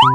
สวัส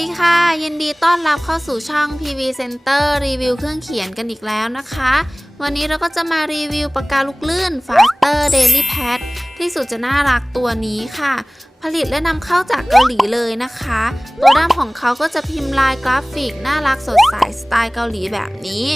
ดีค่ะ ยินดีต้อนรับเข้าสู่ช่อง PV Center รีวิวเครื่องเขียนกันอีกแล้วนะคะ วันนี้เราก็จะมารีวิวปากกาลูกลื่น Faster Daily Pad ที่สุดจะน่ารักตัวนี้ค่ะ ผลิตและนำเข้าจากเกาหลีเลยนะคะ ตัวด้ามของเขาก็จะพิมพ์ลายกราฟิก น่ารักสดใสสไตล์เกาหลีแบบนี้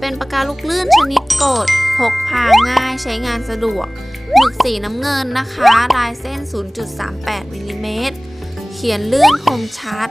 เป็นปากกาลูกลื่นชนิดกดพกพาง่ายใช้งานสะดวกหมึกสีน้ำเงินนะคะ ลายเส้น 0.38มิลลิเมตรเขียนลื่นคมชัด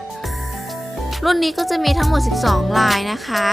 รุ่นนี้ก็จะมีทั้งหมด 12 ลายนะคะ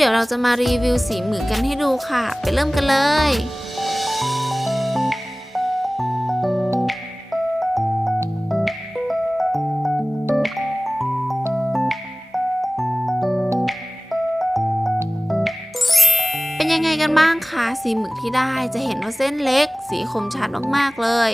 เดี๋ยวเราจะมารีวิวสีหมึกกันให้ดูค่ะ ไปเริ่มกันเลยเป็นยังไงกันบ้างคะ สีหมึกที่ได้จะเห็นว่าเส้นเล็ก สีคมชัดมากๆเลย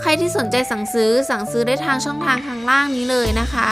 ใครที่สนใจสั่งซื้อสั่งซื้อได้ทางช่องทางข้างล่างนี้เลยนะคะ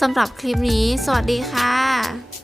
สำหรับคลิปนี้ สวัสดีค่ะ